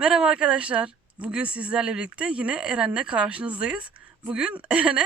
Merhaba arkadaşlar. Bugün sizlerle birlikte yine Eren'le karşınızdayız. Bugün Eren'e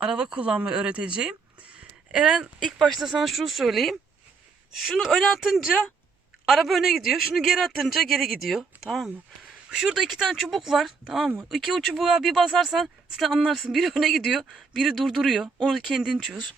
araba kullanmayı öğreteceğim. Eren ilk başta sana şunu söyleyeyim. Şunu öne atınca araba öne gidiyor. Şunu geri atınca geri gidiyor. Tamam mı? Şurada iki tane çubuk var. Tamam mı? İki o çubuğa bir basarsan sen anlarsın. Biri öne gidiyor. Biri durduruyor. Onu kendin çöz.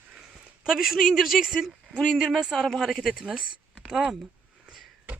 Tabii şunu indireceksin. Bunu indirmezse araba hareket etmez. Tamam mı?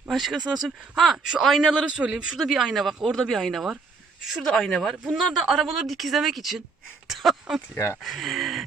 Başka sana söyleyeyim. Ha şu aynaları söyleyeyim. Şurada bir ayna bak. Orada bir ayna var. Şurada ayna var. Bunlar da arabaları dikizlemek için. tamam. Ya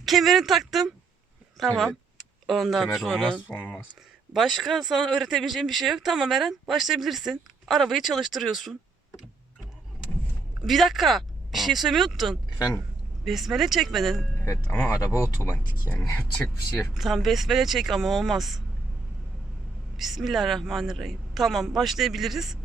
Kemerini taktım. Tamam. Evet. Ondan kemer sonra. olmaz olmaz. Başka sana öğretebileceğim bir şey yok. Tamam Eren başlayabilirsin. Arabayı çalıştırıyorsun. Bir dakika. Bir şey söylemeyi unuttun. Efendim Besmele çekmedin. evet ama araba otomatik yani yapacak bir şey yok. Tamam besmele çek ama olmaz. Bismillahirrahmanirrahim. Tamam başlayabiliriz.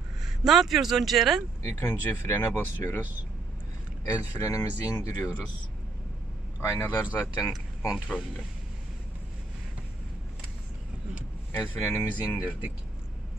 Ne yapıyoruz önce Eren? İlk önce frene basıyoruz. El frenimizi indiriyoruz. Aynalar zaten kontrollü. El frenimizi indirdik.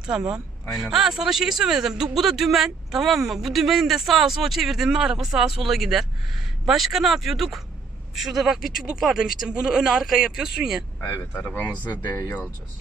Tamam. Aynalar Ha sana şeyi söylemedim. Du- Bu da dümen. Tamam mı? Bu dümenin de sağa sola çevirdin mi araba sağa sola gider. Başka ne yapıyorduk? Şurada bak bir çubuk var demiştim. Bunu öne arkaya yapıyorsun ya. Evet arabamızı D'ye alacağız.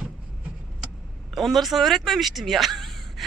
Onları sana öğretmemiştim ya.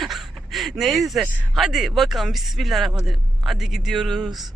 Neyse. Hadi bakalım. Bismillahirrahmanirrahim. Hadi gidiyoruz.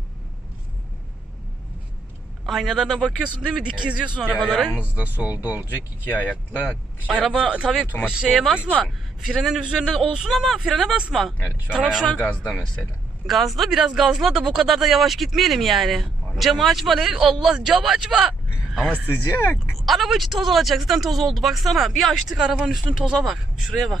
Aynalarına bakıyorsun değil mi? Dikizliyorsun Evet, arabaları. ayağımız da solda olacak. iki ayakla şey Araba yapacağız, tabii şeye basma. için. Frenin üzerinde olsun ama frene basma. Evet şu an Tamam, şu an- gazda mesela. Gazla biraz gazla da bu kadar da yavaş gitmeyelim yani. Araba Camı açma ne? Allah cam açma. Ama sıcak. Araba içi toz alacak. Zaten toz oldu. Baksana. Bir açtık arabanın üstünün toza bak. Şuraya bak.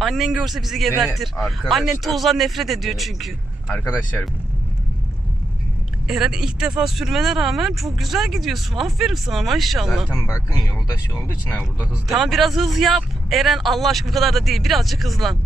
Annen görse bizi gebertir. arkadaşlar- Annen tozdan nefret ediyor Evet. çünkü. Arkadaşlar Eren ilk defa sürmene rağmen çok güzel gidiyorsun. Aferin sana maşallah. zaten bakın yolda şey olduğu için ha burada hızlı Tamam biraz hız yap. Eren Allah aşkına bu kadar da değil. Birazcık hızlan.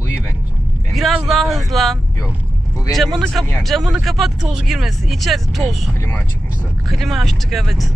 Bu iyi bence. Benim Biraz için daha ideal. hızlan. Yok. Bu benim Camını için kap yani. camını kapat toz girmesin. İçeride toz. Klima açıkmış zaten. Klima açtık evet.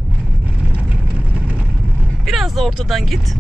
Biraz da ortadan git.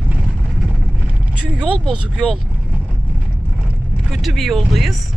Çünkü yol bozuk yol. Kötü bir yoldayız.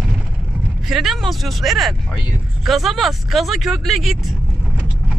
Frene mi basıyorsun Eren? Hayır. Gaza bas. Gaza kökle git.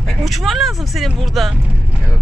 Ben- Uçman lazım senin burada. Ya,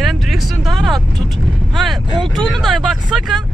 Eren direksiyonu daha rahat tut. Ha koltuğunu da bak sakın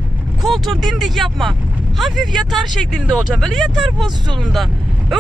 koltuğu dimdik yapma. Hafif yatar şeklinde olacak. Böyle yatar pozisyonunda.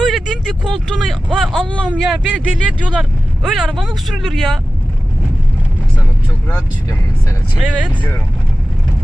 Öyle dimdik koltuğunu Allah'ım ya beni deli ediyorlar. Öyle araba mı sürülür ya? bak çok rahat çıkıyorum mesela. Çekip Evet. gidiyorum.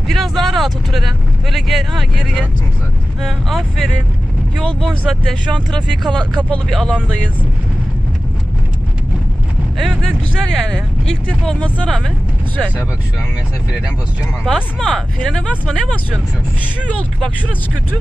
Biraz daha rahat otur Eren. Böyle gel ha geriye. Rahatım zaten. Ha, aferin. Yol boş zaten. Şu an trafiğe kala- kapalı bir alandayız. Evet evet güzel yani. İlk defa olmasına rağmen güzel. Mesela bak şu an mesela basıyorum anladın mı? Basma. Frene basma. Ne basıyorsun? Şu- Şu yol bak şurası kötü.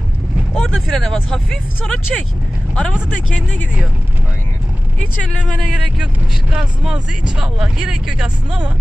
Orada frene bas. Hafif sonra çek. Araba zaten kendine gidiyor. Aynen. Hiç ellemene gerek yok. Gaz maz hiç vallahi gerek yok aslında ama.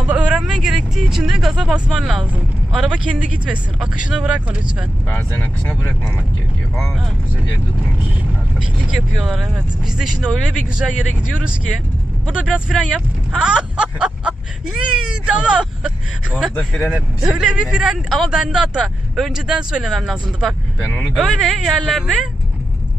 Ama öğrenmen gerektiği için de gaza basman lazım. Araba kendi gitmesin. Akışına bırakma lütfen. Bazen akışına bırakmamak gerekiyor. Aa Ha. çok güzel yerde durmuş arkadaşlar. Piknik yapıyorlar evet. Biz de şimdi öyle bir güzel yere gidiyoruz ki. Burada biraz fren yap. Yii, tamam. Orada fren etmiş. Öyle bir fren ama bende hata. Önceden söylemem lazımdı. Bak Ben onu gördüm. öyle yerlerde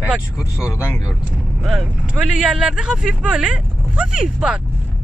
Ben bak- çukur sonradan gördüm. böyle yerlerde hafif böyle hafif bak.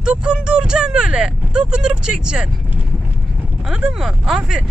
Dokunduracaksın böyle. Dokundurup çekeceksin. Anladın mı? Aferin.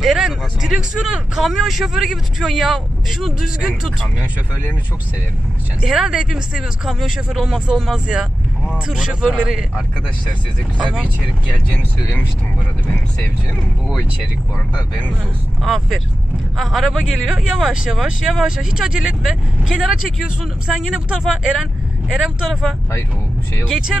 Eren direksiyonu kamyon şoförü gibi tutuyorsun ya. Şunu düzgün Ben tut. kamyon şoförlerini çok severim. Herhalde hepimiz seviyoruz. Kamyon şoförü olmazsa olmaz ya. Aa, tır şoförleri- Arkadaşlar size güzel Ama- bir içerik geleceğini söylemiştim bu arada benim seveceğim. Bu o içerik bu arada haberiniz olsun. Aferin. Ha, araba geliyor. Yavaş yavaş yavaş yavaş. Hiç acele etme. Kenara çekiyorsun. Sen yine bu tarafa Eren. Eren bu tarafa. Hayır o şey olsun Geçer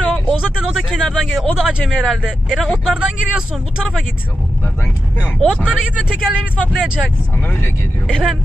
o. geçtim. O zaten o da Sen- kenardan geliyor. O da acemi herhalde. Eren otlardan giriyorsun. Bu tarafa git. Ya Otlardan gitmiyorum. Otlara sana, gitme tekerleğimiz patlayacak. Sana öyle geliyor. Eren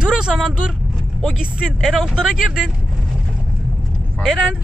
dur o zaman dur. O gitsin. Eren otlara girdin. Farklı Eren- arada.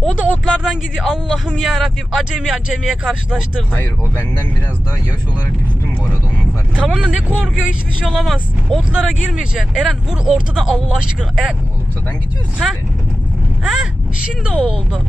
O da otlardan gidiyor. Allah'ım ya Rabbim. Acemi acemiye karşılaştırdın. Hayır o benden biraz daha yaş olarak üstün bu arada onun farkı. Tamam da ne korkuyor hiçbir şey olamaz. Otlara girmeyeceksin. Eren vur ortadan Allah aşkına. Eren Ortadan gidiyoruz işte. Heh, şimdi o oldu.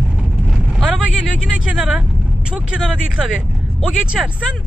Araba geliyor yine kenara. Çok kenara değil tabi. O geçer. Sen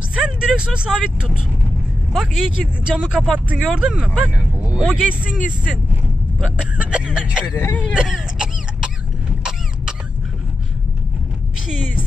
sen direksiyonu sabit tut. Bak iyi ki camı kapattın gördün mü? Bak Aynen. O geçsin gitsin. Pis.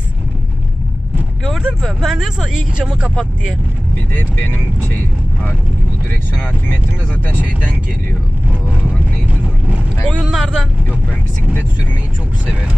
Gördün mü? Ben de sana iyi ki camı kapat diye. Bir de benim şey ha- bu direksiyon hakimiyetim de zaten şeyden geliyor. O, neydi o? Ben- Oyunlardan. Yok ben bisiklet sürmeyi çok severim.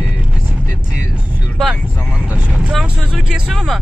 Ee, bisikleti sürdüğüm Bak. zaman da şarj. Tamam sözünü kesiyorum ama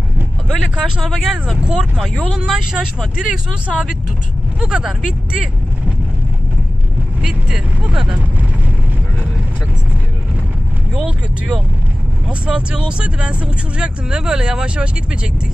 böyle karşına araba geldiği zaman korkma. Yolundan şaşma. Direksiyonu sabit tut. Bu kadar. Bitti. Bitti. Bu kadar. Böyle Çok titriyor. Yol kötü yol. Asfalt yol olsaydı ben size uçuracaktım. Ne böyle yavaş yavaş gitmeyecektik.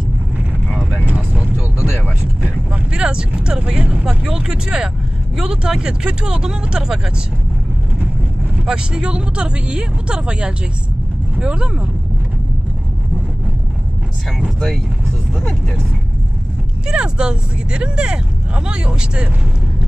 Ama ben asfalt yolda da yavaş giderim. Bak birazcık bu tarafa gel. Bak yol kötü ya. Yolu takip et. Kötü yol oldu mu bu tarafa kaç. Bak şimdi yolun bu tarafı iyi. Bu tarafa geleceksin. Gördün mü? Sen burada hızlı mı gidersin? Biraz daha hızlı giderim de. Ama yo- işte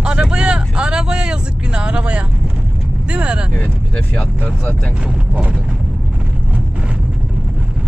arabaya arabaya yazık günah arabaya. Değil mi Eren? Evet bir de fiyatları zaten çok pahalı.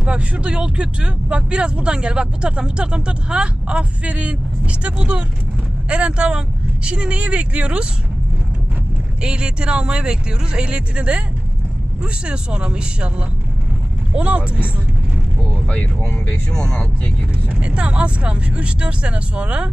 Bak şurada yol kötü. Bak biraz buradan gel. Bak bu taraftan bu taraftan bu taraftan. Ha aferin. İşte budur. Eren tamam. Şimdi neyi bekliyoruz? Ehliyetini almayı bekliyoruz. Ehliyetini de 3 sene sonra mı inşallah? 16 Olabilir. mısın? O hayır 15'im 16'ya gireceğim. E tamam az kalmış. 3-4 sene sonra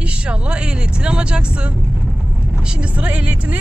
inşallah ehliyetini alacaksın. Şimdi sıra ehliyetini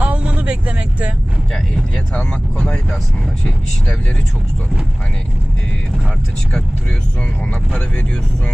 almanı beklemekte. Ya ehliyet almak kolaydı aslında. Şey işlevleri çok zor. Hani e, kartı çıkarttırıyorsun, ona para veriyorsun.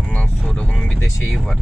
Ondan sonra bunun bir de şeyi var.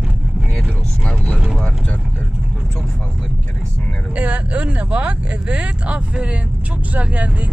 Nedir o sınavları var, cartları, çok fazla gereksinimleri var. Evet önüne bak. Evet aferin. Çok güzel geldik.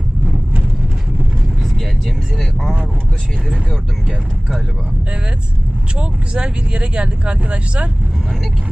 Biz geleceğimiz yere, aa orada şeyleri gördüm geldik galiba. Evet. Çok güzel bir yere geldik arkadaşlar. Bunlar ne ki?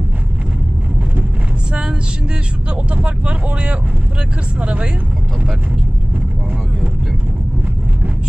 Sen şimdi şurada otopark var. Oraya bırakırsın arabayı. Otopark. Aa gördüm.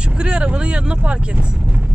Şu gri arabanın yanına park et.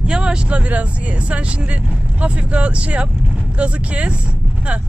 Yavaşla biraz. Sen şimdi hafif gaz, şey yap. Gazı kes. Heh.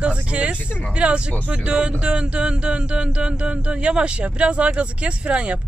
Gazı Aslında bir kes. şey değil mi? Hafif Birazcık böyle basıyorum dön dön dön dön dön dön dön dön. Yavaş yap. Biraz daha gazı kes, fren yap.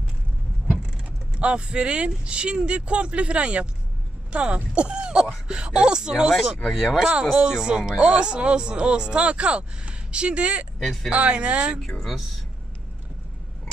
Aferin. Şimdi komple fren yap. Tamam. olsun yavaş, olsun. Bak yavaş tamam basıyorum olsun. ama ya. Olsun olsun olsun. Tamam kal. Şimdi El Aynen. çekiyoruz.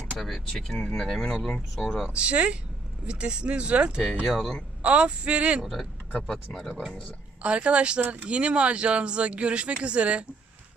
Tabii çekindiğinden emin olun. Sonra şey vitesini düzelt. T'yi alın. Aferin. Sonra kapatın arabanızı. Arkadaşlar yeni maceralarımızda görüşmek üzere.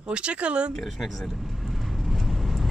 Hoşça kalın. Görüşmek üzere.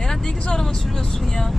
Eren ne güzel araba sürüyorsun ya.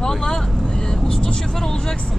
Vallahi e, usta şoför olacaksın.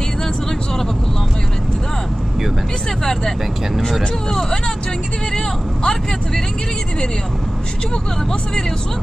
Teyzen sana güzel araba kullanmayı öğretti değil mi? Yo ben Bir seferde. ben kendim Şu öğrendim. çubuğu ön atıyorsun gidiveriyor. Arkaya atıveriyorsun geri gidiveriyor. Şu çubuklara bası veriyorsun.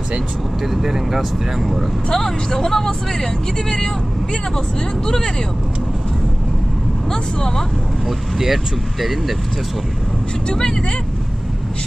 O sen çubuk dediklerin gaz fren bu arada. Tamam işte ona bası veriyorsun. Gidiveriyor. Birine bası veriyorsun. Duru veriyor. Nasıl ama? O diğer çubuk dediğin de vites oluyor. Şu dümeni de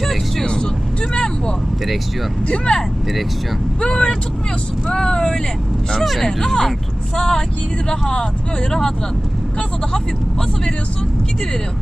şöyle Direksiyon. tutuyorsun. Dümen bu. Direksiyon. Dümen. Direksiyon. Böyle tutmuyorsun. Böyle. Tamam, Şöyle rahat. tut. Sakin, rahat. Böyle rahat rahat. Gaza da hafif bası veriyorsun. Gidiveriyor.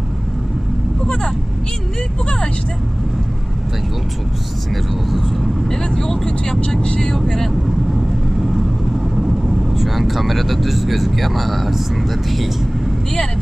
Bu kadar. İndik bu kadar işte. Da yol çok sinir bozucu. Evet yol kötü yapacak bir şey yok Eren. Şu an kamerada düz gözüküyor ama aslında değil. Niye yani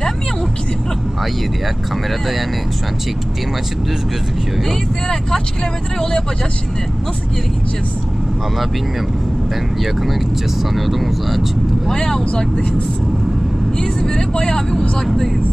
gidiyorum? Hayır ya kamerada yani şu an çektiğim açı düz gözüküyor. Neyse Eren kaç kilometre yol yapacağız şimdi? Nasıl geri gideceğiz? Valla bilmiyorum. Ben yakına gideceğiz sanıyordum uzağa çıktı. be. Bayağı uzaktayız. İzmir'e bayağı bir uzaktayız.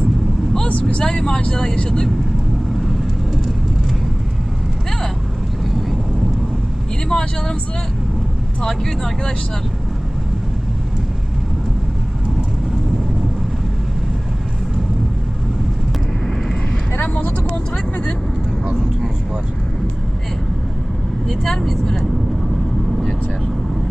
Olsun güzel bir macera yaşadık. Değil mi? Yeni maceralarımızı takip edin arkadaşlar.